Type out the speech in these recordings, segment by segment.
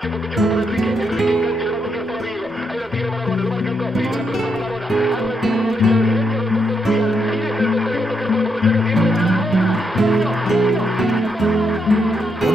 Con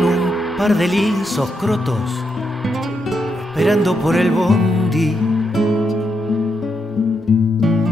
un par de lisos crotos, esperando por el bondi.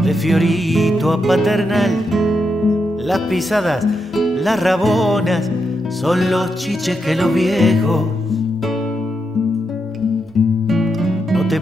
De Fiorito a Paternal, las pisadas, las rabonas, son los chiches que los viejos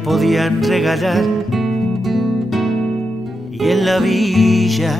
podían regalar. Y en la villa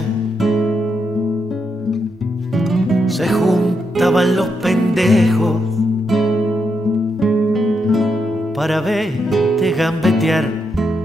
se juntaban los pendejos para verte gambetear.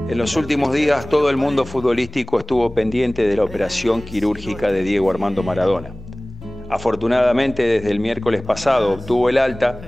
En los últimos días todo el mundo futbolístico estuvo pendiente de la operación quirúrgica de Diego Armando Maradona. Afortunadamente desde el miércoles pasado obtuvo el alta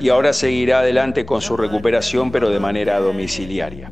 y ahora seguirá adelante con su recuperación pero de manera domiciliaria.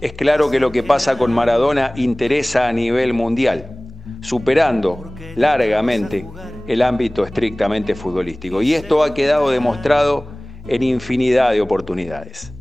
Es claro que lo que pasa con Maradona interesa a nivel mundial, superando largamente el ámbito estrictamente futbolístico. Y esto ha quedado demostrado en infinidad de oportunidades.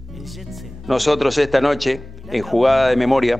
Nosotros esta noche, en Jugada de Memoria,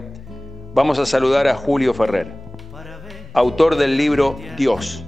vamos a saludar a Julio Ferrer, autor del libro Dios,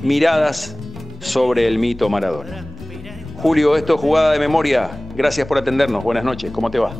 miradas sobre el mito Maradona. Julio, esto es Jugada de Memoria. Gracias por atendernos. Buenas noches. ¿Cómo te va?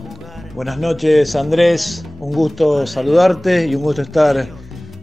Buenas noches, Andrés. Un gusto saludarte y un gusto estar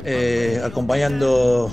eh, acompañando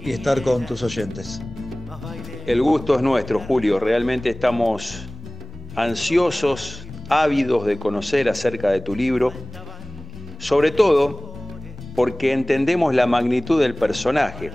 y estar con tus oyentes. El gusto es nuestro, Julio. Realmente estamos ansiosos, ávidos de conocer acerca de tu libro, sobre todo porque entendemos la magnitud del personaje.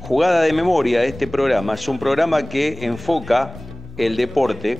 Jugada de Memoria, este programa, es un programa que enfoca el deporte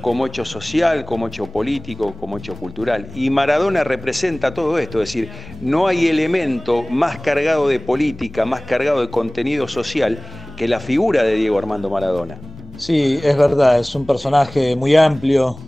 como hecho social, como hecho político, como hecho cultural. Y Maradona representa todo esto, es decir, no hay elemento más cargado de política, más cargado de contenido social que la figura de Diego Armando Maradona. Sí, es verdad, es un personaje muy amplio,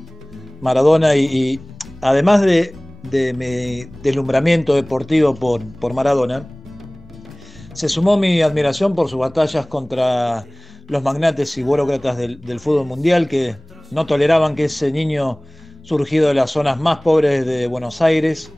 Maradona, y, además de, mi deslumbramiento deportivo por, por Maradona, se sumó mi admiración por sus batallas contra los magnates y burócratas del, fútbol mundial que no toleraban que ese niño surgido de las zonas más pobres de Buenos Aires,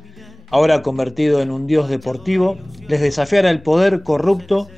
ahora convertido en un dios deportivo, les desafiara el poder corrupto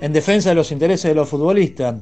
en defensa de los intereses de los futbolistas.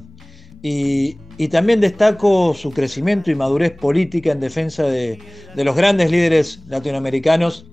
Y, también destaco su crecimiento y madurez política en defensa de, de los grandes líderes latinoamericanos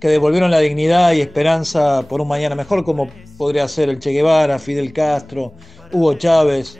que devolvieron la dignidad y esperanza por un mañana mejor, como podría ser el Che Guevara, Fidel Castro, Hugo Chávez,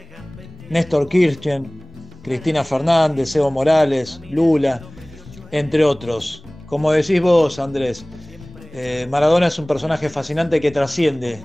Néstor Kirchner, Cristina Fernández, Evo Morales, Lula, entre otros. Como decís vos, Andrés, eh, Maradona es un personaje fascinante que trasciende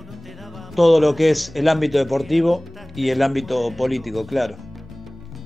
todo lo que es el ámbito deportivo y el ámbito político, claro.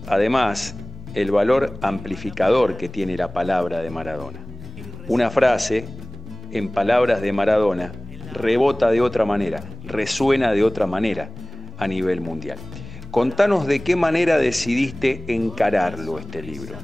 Además, el valor amplificador que tiene la palabra de Maradona. Una frase, en palabras de Maradona, rebota de otra manera, resuena de otra manera a nivel mundial. Contanos de qué manera decidiste encararlo este libro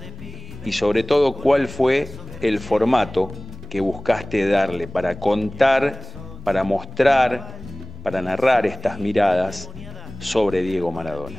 y sobre todo cuál fue el formato que buscaste darle para contar, para mostrar, para narrar estas miradas sobre Diego Maradona.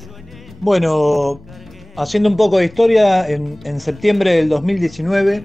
Bueno, haciendo un poco de historia, en, septiembre del 2019,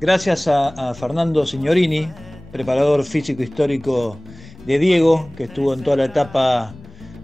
gracias a Fernando Signorini, preparador físico histórico de Diego, que estuvo en toda la etapa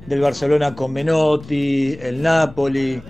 del Barcelona con Menotti, el Napoli,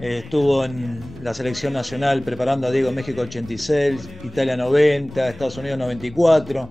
eh, estuvo en la selección nacional preparando a Diego México 86, Italia 90, Estados Unidos 94.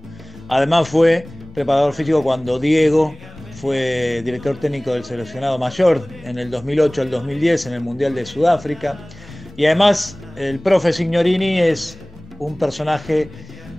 Además fue preparador físico cuando Diego fue director técnico del seleccionado mayor en el 2008 al 2010 en el Mundial de Sudáfrica. Y además el profe Signorini es un personaje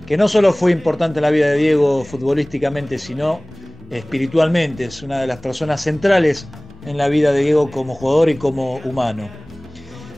que no solo fue importante en la vida de Diego futbolísticamente, sino espiritualmente, es una de las personas centrales en la vida de Diego como jugador y como humano.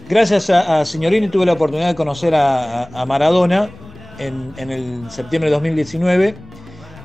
Gracias a, Signorini tuve la oportunidad de conocer a, Maradona en, el septiembre de 2019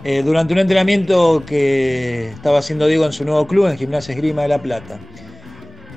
eh, durante un entrenamiento que estaba haciendo Diego en su nuevo club, en Gimnasia Esgrima de La Plata.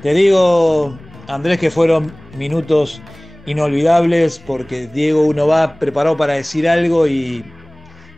Te digo, Andrés, que fueron minutos inolvidables porque Diego uno va preparado para decir algo y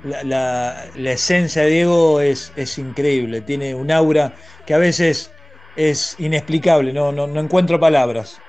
la, esencia de Diego es, es, increíble, tiene un aura que a veces es inexplicable, no, no, encuentro palabras.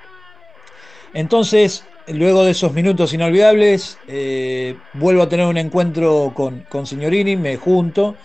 Entonces, luego de esos minutos inolvidables, eh, vuelvo a tener un encuentro con, con Signorini, me junto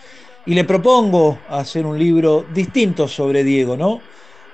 y le propongo hacer un libro distinto sobre Diego, ¿no?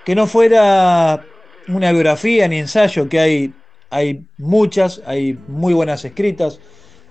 Que no fuera una biografía ni ensayo, que hay, hay muchas, hay muy buenas escritas.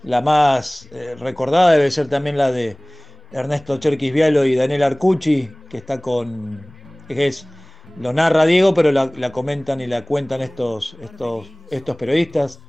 La más eh, recordada debe ser también la de Ernesto Cherquis Vialo y Daniel Arcucci, que está con. es lo narra Diego, pero la, comentan y la cuentan estos, estos, estos periodistas.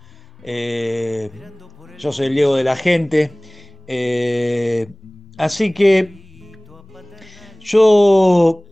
Eh, yo soy el Diego de la gente. Eh, así que yo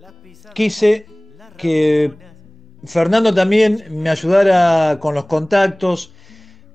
quise que Fernando también me ayudara con los contactos,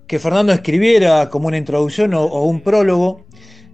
que Fernando escribiera como una introducción o, o un prólogo.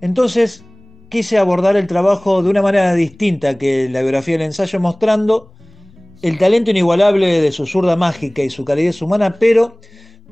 Entonces quise abordar el trabajo de una manera distinta que la biografía del ensayo, mostrando el talento inigualable de su zurda mágica y su calidez humana, pero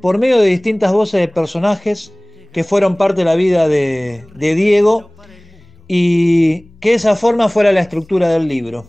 por medio de distintas voces de personajes que fueron parte de la vida de, Diego y que esa forma fuera la estructura del libro.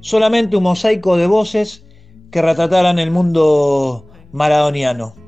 Solamente un mosaico de voces que retrataran el mundo maradoniano.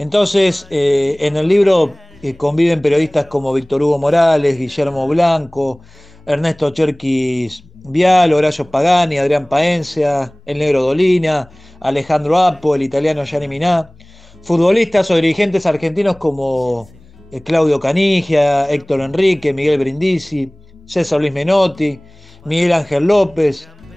Entonces, eh, en el libro eh, conviven periodistas como Víctor Hugo Morales, Guillermo Blanco, Ernesto Cherquis Vial, Horacio Pagani, Adrián Paencia, el negro Dolina, Alejandro Apo, el italiano Gianni Miná, futbolistas o dirigentes argentinos como eh, Claudio Canigia, Héctor Enrique, Miguel Brindisi, César Luis Menotti, Miguel Ángel López,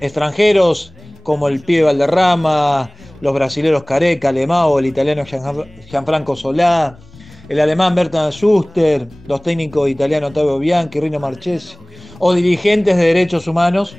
extranjeros como el pibe Valderrama, los brasileros Careca, Lemao, el italiano Gianfranco Solá, el alemán Bertrand Schuster, los técnicos italianos Ottavio Bianchi, Rino Marchesi, o dirigentes de derechos humanos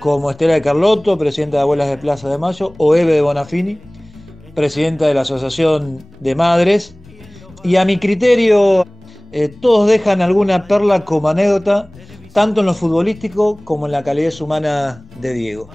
como Estela de Carlotto, presidenta de Abuelas de Plaza de Mayo, o Eve de Bonafini, presidenta de la Asociación de Madres. Y a mi criterio, eh, todos dejan alguna perla como anécdota, tanto en lo futbolístico como en la calidez humana de Diego.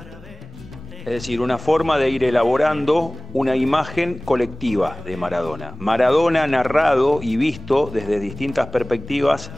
Es decir, una forma de ir elaborando una imagen colectiva de Maradona. Maradona narrado y visto desde distintas perspectivas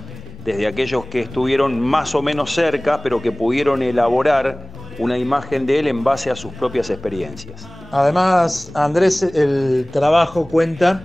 desde aquellos que estuvieron más o menos cerca, pero que pudieron elaborar una imagen de él en base a sus propias experiencias. Además, Andrés, el trabajo cuenta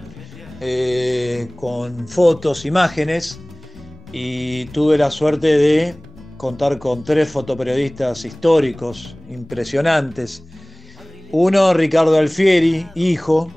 eh, con fotos, imágenes, y tuve la suerte de contar con tres fotoperiodistas históricos impresionantes. Uno, Ricardo Alfieri, hijo.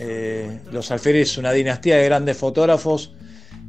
Eh, los Alfieri es una dinastía de grandes fotógrafos.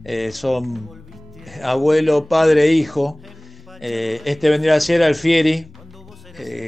Eh, son abuelo, padre, hijo. Eh, este vendría a ser Alfieri,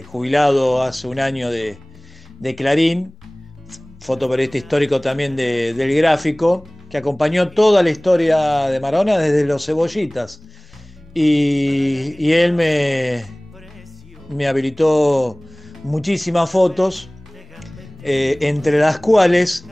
jubilado hace un año de, Clarín, fotoperiodista histórico también del gráfico, que acompañó toda la historia de Marona desde los cebollitas. Y, él me, me habilitó muchísimas fotos, eh, entre las cuales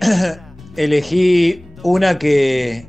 elegí una que,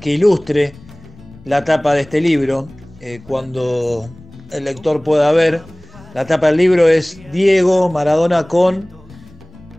que ilustre la tapa de este libro, eh, cuando el lector pueda ver. La tapa del libro es Diego Maradona con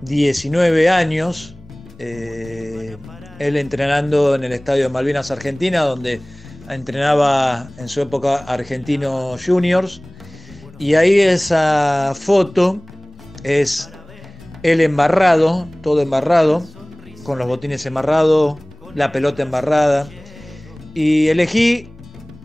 19 años, eh, él entrenando en el Estadio de Malvinas Argentina, donde entrenaba en su época Argentinos Juniors. Y ahí esa foto es él embarrado, todo embarrado, con los botines embarrados, la pelota embarrada, y elegí,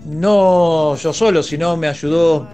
no yo solo, sino me ayudó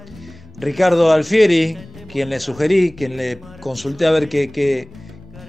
Ricardo Alfieri, quien le sugerí, quien le consulté a ver qué,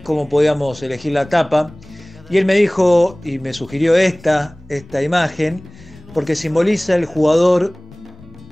cómo podíamos elegir la tapa. Y él me dijo y me sugirió esta, esta imagen, porque simboliza el jugador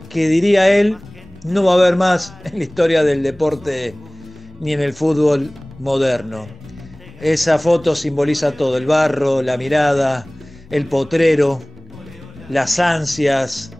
que diría él no va a haber más en la historia del deporte ni en el fútbol moderno. Esa foto simboliza todo, el barro, la mirada, el potrero, las ansias,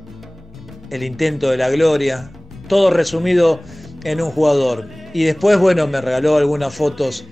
el intento de la gloria, todo resumido en un jugador. Y después, bueno, me regaló algunas fotos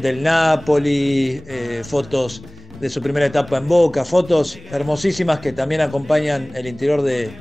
del Napoli, eh, fotos de su primera etapa en Boca, fotos hermosísimas que también acompañan el interior de,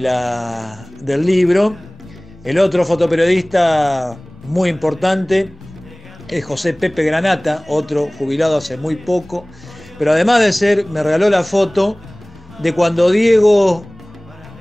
la, del libro. El otro fotoperiodista muy importante es José Pepe Granata, otro jubilado hace muy poco, pero además de ser, me regaló la foto de cuando Diego,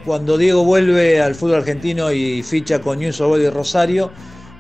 cuando Diego vuelve al fútbol argentino y ficha con News Old de Rosario,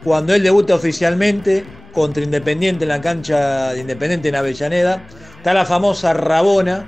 cuando él debuta oficialmente contra Independiente en la cancha de Independiente en Avellaneda. Está la famosa Rabona,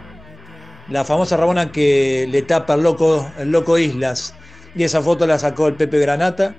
la famosa Rabona que le tapa el loco, loco Islas. Y esa foto la sacó el Pepe Granata,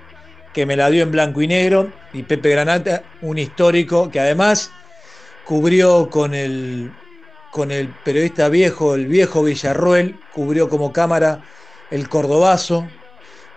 que me la dio en blanco y negro. Y Pepe Granata, un histórico que además cubrió con el, con el periodista viejo, el viejo Villarruel, cubrió como cámara el Cordobazo,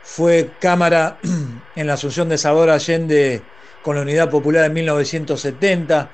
fue cámara en la Asunción de Salvador Allende con la Unidad Popular en 1970.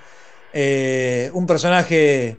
Eh, un personaje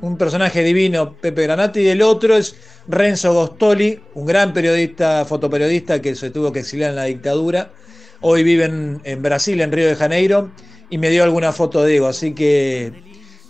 un personaje divino, Pepe Granati, y el otro es Renzo Gostoli, un gran periodista, fotoperiodista que se tuvo que exiliar en la dictadura. Hoy vive en, Brasil, en Río de Janeiro, y me dio alguna foto de Diego, así que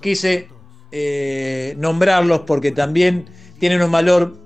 quise eh, nombrarlos porque también tienen un valor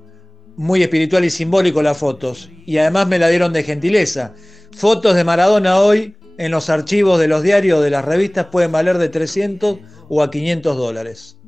muy espiritual y simbólico las fotos. Y además me la dieron de gentileza. Fotos de Maradona hoy en los archivos de los diarios de las revistas pueden valer de 300 o a 500 dólares.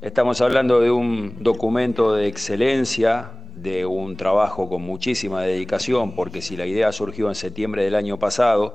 Estamos hablando de un documento de excelencia, de un trabajo con muchísima dedicación, porque si la idea surgió en septiembre del año pasado,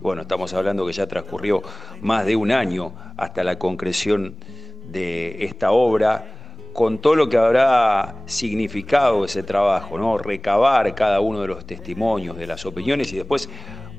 bueno, estamos hablando que ya transcurrió más de un año hasta la concreción de esta obra, con todo lo que habrá significado ese trabajo, ¿no? Recabar cada uno de los testimonios, de las opiniones y después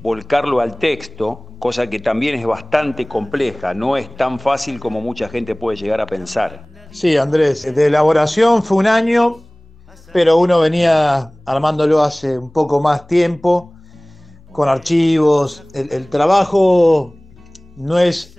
volcarlo al texto, cosa que también es bastante compleja, no es tan fácil como mucha gente puede llegar a pensar. Sí, Andrés, de elaboración fue un año, pero uno venía armándolo hace un poco más tiempo, con archivos, el, trabajo no es,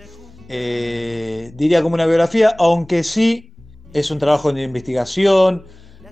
eh, diría como una biografía, aunque sí es un trabajo de investigación,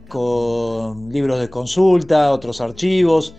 con libros de consulta, otros archivos.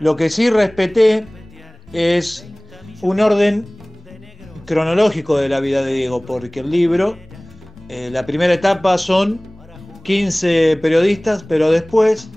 Lo que sí respeté es un orden cronológico de la vida de Diego, porque el libro, eh, la primera etapa son 15 periodistas, pero después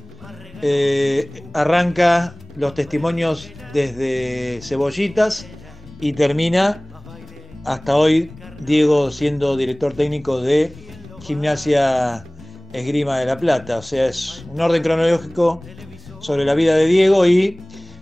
eh, arranca los testimonios desde Cebollitas y termina hasta hoy Diego siendo director técnico de Gimnasia Esgrima de la Plata. O sea, es un orden cronológico sobre la vida de Diego y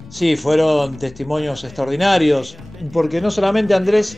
sí, fueron testimonios extraordinarios, porque no solamente Andrés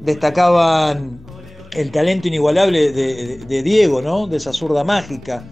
destacaban el talento inigualable de, Diego, ¿no? De esa zurda mágica.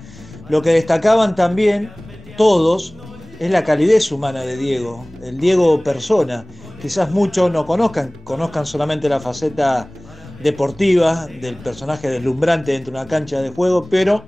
Lo que destacaban también todos es la calidez humana de Diego, el Diego persona. Quizás muchos no conozcan, conozcan solamente la faceta deportiva del personaje deslumbrante dentro de una cancha de juego, pero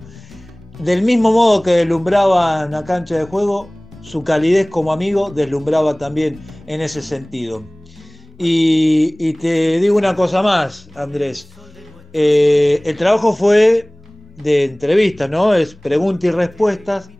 del mismo modo que deslumbraba en la cancha de juego, su calidez como amigo deslumbraba también en ese sentido. Y, te digo una cosa más, Andrés. Eh, el trabajo fue de entrevista, ¿no? Es preguntas y respuestas,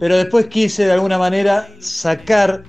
pero después quise de alguna manera sacar,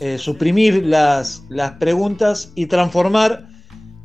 eh, suprimir las, las preguntas y transformar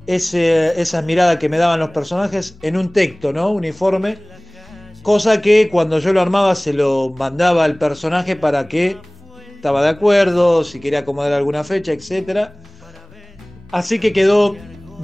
ese, esa mirada que me daban los personajes en un texto, ¿no? Uniforme. Cosa que cuando yo lo armaba se lo mandaba al personaje para que estaba de acuerdo, si quería acomodar alguna fecha, etc. Así que quedó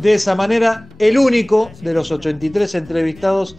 de esa manera el único de los 83 entrevistados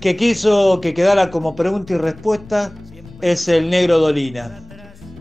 que quiso que quedara como pregunta y respuesta es el negro Dolina.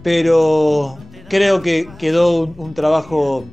Pero creo que quedó un trabajo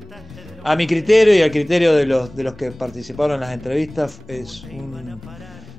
a mi criterio y al criterio de los, de los que participaron en las entrevistas, es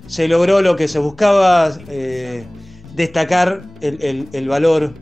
se logró lo que se buscaba, eh, destacar el, valor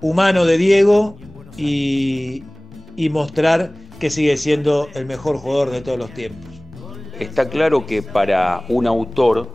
humano de Diego y, y mostrar que sigue siendo el mejor jugador de todos los tiempos. Está claro que para un autor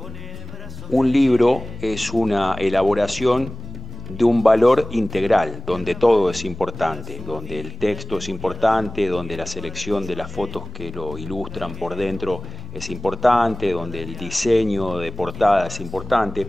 un libro es una elaboración de un valor integral, donde todo es importante, donde el texto es importante, donde la selección de las fotos que lo ilustran por dentro es importante, donde el diseño de portada es importante,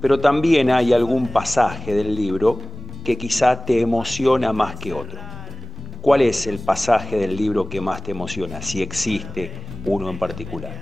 pero también hay algún pasaje del libro que quizá te emociona más que otro. ¿Cuál es el pasaje del libro que más te emociona, si existe uno en particular?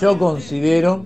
Yo considero,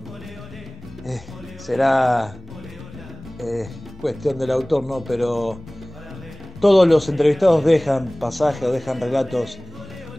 eh, será eh, cuestión del autor, ¿no? Pero todos los entrevistados dejan pasajes o dejan relatos,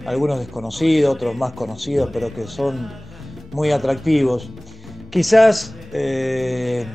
algunos desconocidos, otros más conocidos, pero que son muy atractivos. Quizás eh,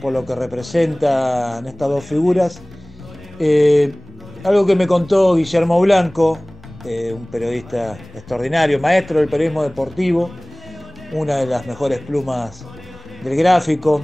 por lo que representan estas dos figuras, eh, algo que me contó Guillermo Blanco, eh, un periodista extraordinario, maestro del periodismo deportivo, una de las mejores plumas del gráfico,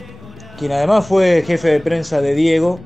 quien además fue jefe de prensa de Diego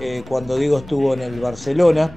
eh, cuando Diego estuvo en el Barcelona.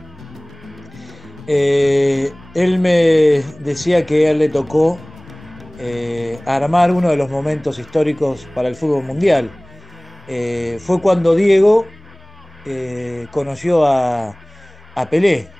Eh, él me decía que a él le tocó armar uno de los momentos históricos para el fútbol mundial. fue cuando Diego conoció a, a Pelé,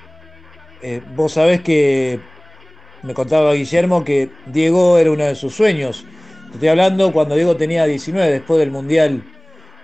eh, vos sabés que me contaba Guillermo que Diego era uno de sus sueños. Estoy hablando cuando Diego tenía 19, después del Mundial,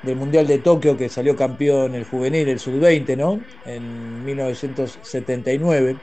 del mundial de Tokio, que salió campeón el juvenil, el sub-20, ¿no? En 1979.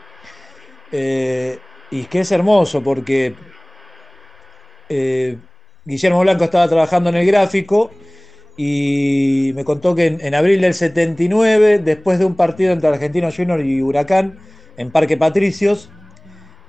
Eh, y que es hermoso porque eh, Guillermo Blanco estaba trabajando en el gráfico y me contó que en, en, abril del 79, después de un partido entre Argentino Junior y Huracán, en Parque Patricios,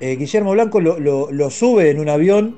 eh, Guillermo Blanco lo, sube en un avión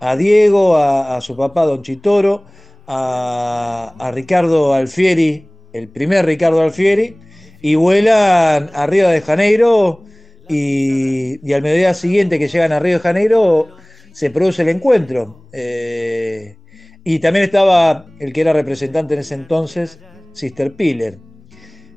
a Diego, a, su papá Don Chitoro, a, Ricardo Alfieri, el primer Ricardo Alfieri, y vuelan a Río de Janeiro y, al mediodía siguiente que llegan a Río de Janeiro se produce el encuentro. Eh, y también estaba el que era representante en ese entonces, Sister Piller.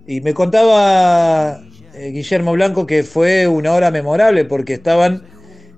Y me contaba eh, Guillermo Blanco, que fue una hora memorable porque estaban,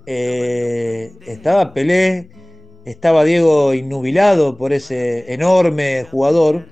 eh, estaba Pelé, estaba Diego innubilado por ese enorme jugador.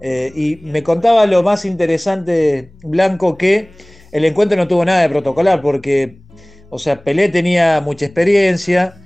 Eh, y me contaba lo más interesante, Blanco, que el encuentro no tuvo nada de protocolar porque, o sea, Pelé tenía mucha experiencia.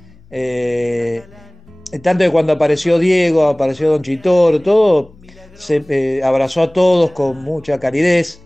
tanto que cuando apareció Diego, apareció Don Chitor, todo, se abrazó a todos con mucha calidez.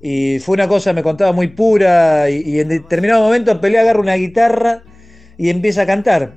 Y fue una cosa, me contaba, muy pura. Y, en determinado momento Pelé agarra una guitarra y empieza a cantar.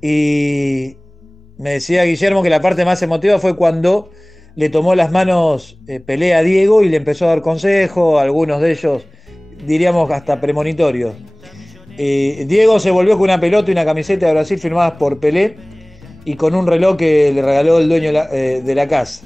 Y me decía Guillermo que la parte más emotiva fue cuando le tomó las manos eh, Pelé a Diego y le empezó a dar consejos, algunos de ellos diríamos hasta premonitorios. Eh, Diego se volvió con una pelota y una camiseta de Brasil firmadas por Pelé y con un reloj que le regaló el dueño de la eh, casa.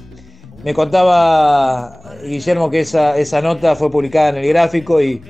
Me contaba Guillermo que esa, esa nota fue publicada en el gráfico y,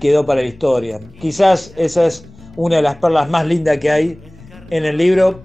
quedó para la historia. Quizás esa es una de las perlas más lindas que hay en el libro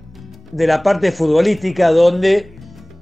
de la parte futbolística donde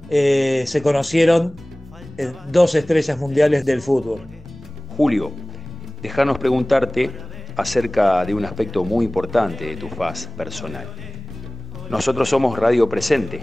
eh, se conocieron eh, dos estrellas mundiales del fútbol. Julio, déjanos preguntarte acerca de un aspecto muy importante de tu faz personal. Nosotros somos Radio Presente,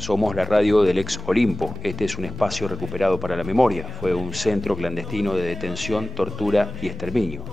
somos la radio del ex Olimpo. Este es un espacio recuperado para la memoria. Fue un centro clandestino de detención, tortura y exterminio.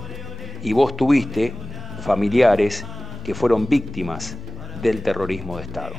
Y vos tuviste familiares que fueron víctimas del terrorismo de Estado.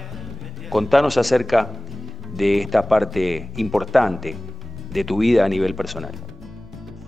Contanos acerca de esta parte importante de tu vida a nivel personal.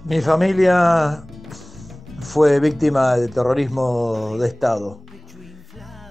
Mi familia fue víctima de terrorismo de Estado.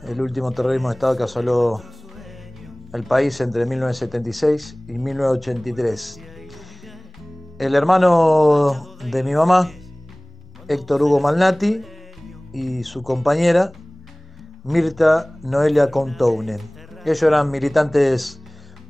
El último terrorismo de Estado que asoló el país entre 1976 y 1983. El hermano de mi mamá, Héctor Hugo Malnati, y su compañera, Mirta Noelia Contoune. Ellos eran militantes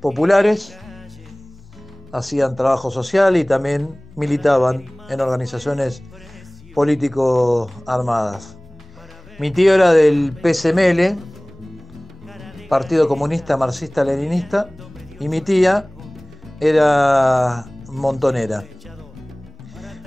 populares, hacían trabajo social y también militaban en organizaciones político armadas. Mi tío era del PSML, Partido Comunista Marxista Leninista, y mi tía era montonera.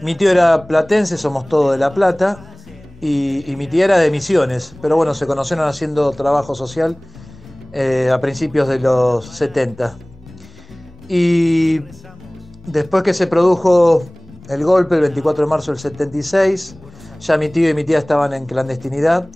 Mi tío era platense, somos todos de La Plata, y, mi tía era de Misiones, pero bueno, se conocieron haciendo trabajo social eh, a principios de los 70. Y después que se produjo el golpe el 24 de marzo del 76, ya mi tío y mi tía estaban en clandestinidad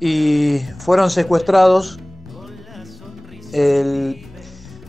y fueron secuestrados el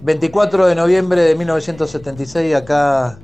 24 de noviembre de 1976 acá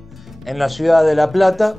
en la ciudad de La Plata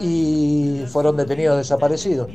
y fueron detenidos desaparecidos.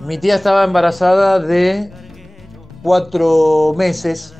Mi tía estaba embarazada de cuatro meses,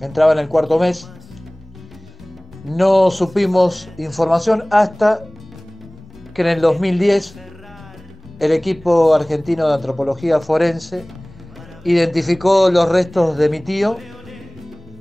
entraba en el cuarto mes. No supimos información hasta que en el 2010 el equipo argentino de antropología forense identificó los restos de mi tío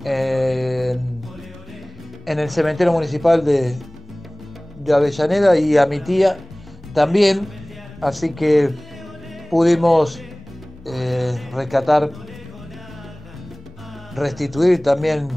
en, el cementerio municipal de, Avellaneda y a mi tía también. Así que pudimos eh, rescatar, restituir también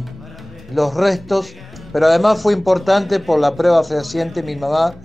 los restos, pero además fue importante por la prueba fehaciente, mi mamá,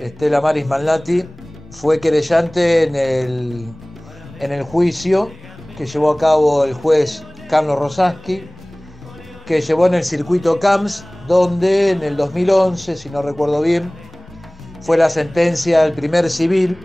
Estela Maris Malnati, fue querellante en el, en el juicio que llevó a cabo el juez Carlos Rosaski, que llevó en el circuito CAMS, donde en el 2011, si no recuerdo bien, fue la sentencia al primer civil,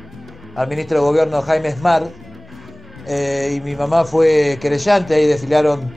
al ministro de Gobierno Jaime Smart, eh, y mi mamá fue querellante, ahí desfilaron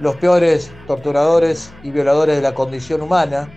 los peores torturadores y violadores de la condición humana,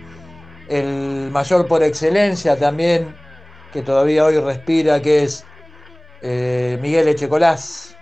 el mayor por excelencia también, que todavía hoy respira, que es eh, Miguel Echecolás.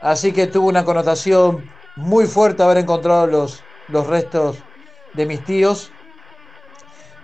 Así que tuvo una connotación muy fuerte haber encontrado los, los restos de mis tíos.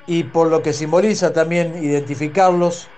Y por lo que simboliza también identificarlos.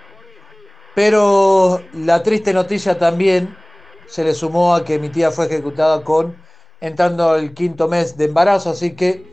Pero la triste noticia también se le sumó a que mi tía fue ejecutada con entrando al quinto mes de embarazo, así que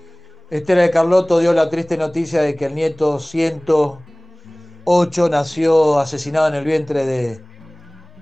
Estela de Carlotto dio la triste noticia de que el nieto 108 nació asesinado en el vientre de,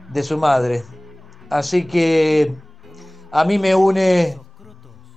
de su madre. Así que a mí me une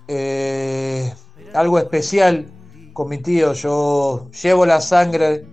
eh, algo especial con mi tío. Yo llevo la sangre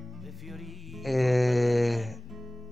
eh,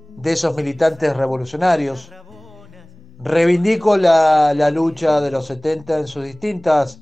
de esos militantes revolucionarios. Reivindico la, lucha de los 70 en sus distintas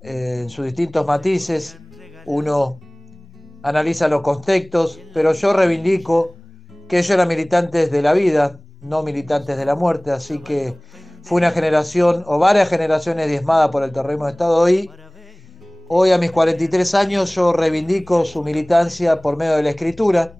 eh, en sus distintos matices. Uno analiza los contextos, pero yo reivindico que ellos eran militantes de la vida, no militantes de la muerte, así que fue una generación o varias generaciones diezmadas por el terrorismo de Estado. Hoy, hoy a mis 43 años yo reivindico su militancia por medio de la escritura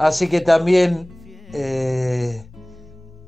Así que también eh,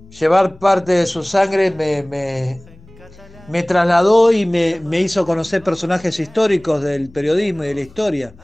llevar parte de su sangre me, trasladó y me, hizo conocer personajes históricos del periodismo y de la historia.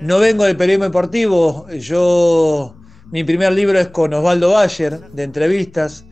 No vengo del periodismo deportivo, yo mi primer libro es con Osvaldo Bayer, de entrevistas,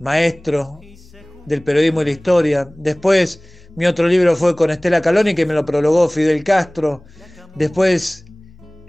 maestro del periodismo y la historia. Después mi otro libro fue con Estela Caloni, que me lo prologó Fidel Castro. Después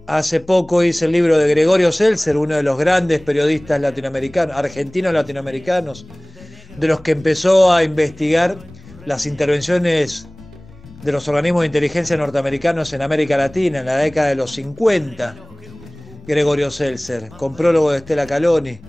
Hace poco hice el libro de Gregorio Seltzer, uno de los grandes periodistas latinoamericanos, argentinos latinoamericanos, de los que empezó a investigar las intervenciones de los organismos de inteligencia norteamericanos en América Latina en la década de los 50. Gregorio Seltzer, con prólogo de Estela Caloni.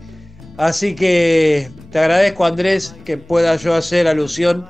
Así que te agradezco Andrés que pueda yo hacer alusión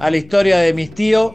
a la historia de mis tíos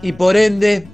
y por ende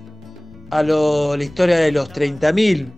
a la historia de los 30.000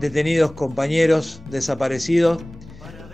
detenidos compañeros desaparecidos,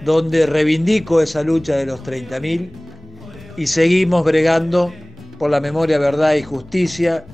donde reivindico esa lucha de los 30.000 y seguimos bregando por la memoria, verdad y justicia.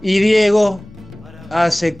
Y Diego hace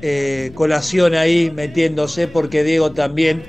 eh, colación ahí metiéndose porque Diego también,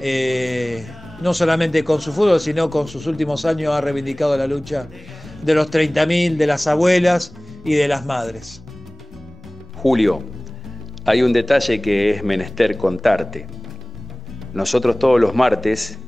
eh, no solamente con su fútbol, sino con sus últimos años ha reivindicado la lucha de los 30.000, de las abuelas y de las madres. Julio, hay un detalle que es menester contarte. Nosotros todos los martes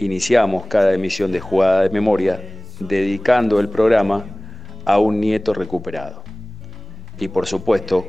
iniciamos cada emisión de Jugada de Memoria dedicando el programa a un nieto recuperado. Y por supuesto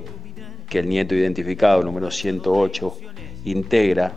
que el nieto identificado número 108 integra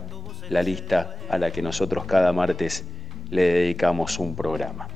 la lista a la que nosotros cada martes le dedicamos un programa.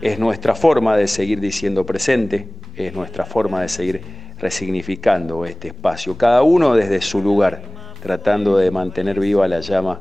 Es nuestra forma de seguir diciendo presente, es nuestra forma de seguir resignificando este espacio, cada uno desde su lugar, tratando de mantener viva la llama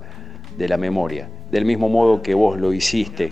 de la memoria, del mismo modo que vos lo hiciste,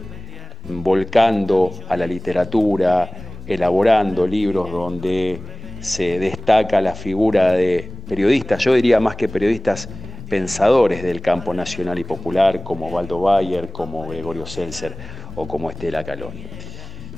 volcando a la literatura, elaborando libros donde se destaca la figura de periodistas, yo diría más que periodistas pensadores del campo nacional y popular, como Waldo Bayer, como Gregorio Seltzer o como Estela Caloni.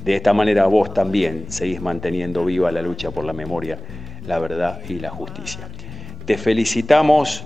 De esta manera vos también seguís manteniendo viva la lucha por la memoria, la verdad y la justicia. Te felicitamos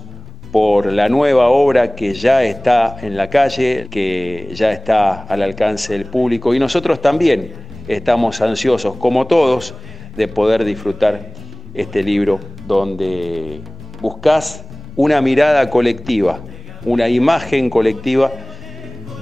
por la nueva obra que ya está en la calle, que ya está al alcance del público y nosotros también estamos ansiosos, como todos, de poder disfrutar este libro donde buscas una mirada colectiva, una imagen colectiva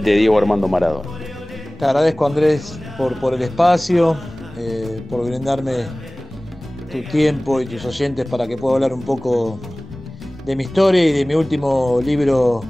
de Diego Armando Maradona. Te agradezco Andrés por, el espacio, eh, por brindarme tu tiempo y tus oyentes para que pueda hablar un poco de mi historia y de mi último libro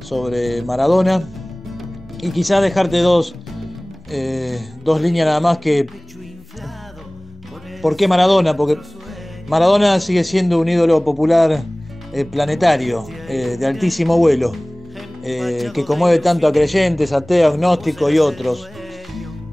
sobre Maradona. Y quizás dejarte dos, eh, dos líneas nada más que... ¿Por qué Maradona? Porque Maradona sigue siendo un ídolo popular eh, planetario, eh, de altísimo vuelo, que conmueve tanto a creyentes, ateos, agnósticos y otros.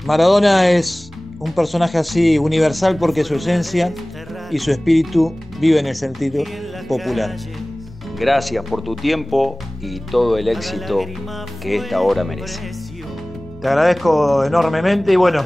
Maradona es un personaje así universal porque su esencia y su espíritu vive en el sentido popular. Gracias por tu tiempo y todo el éxito que esta hora merece. Te agradezco enormemente y bueno,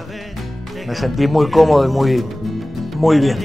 me sentí muy cómodo y muy, muy bien.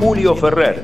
Julio Ferrer,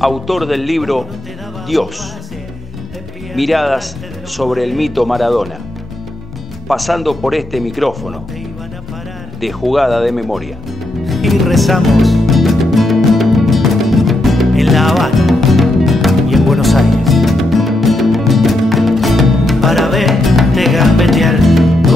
autor del libro Dios, miradas sobre el mito Maradona, pasando por este micrófono de jugada de memoria. Y rezamos en La Habana y en Buenos Aires. Para verte gambetear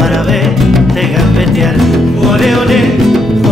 para verte gambetear. Ole, ole,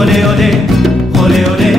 ole, ole, ole, ole,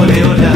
ole, ole.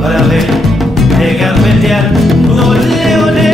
Para verte gambetear. Ole, ole.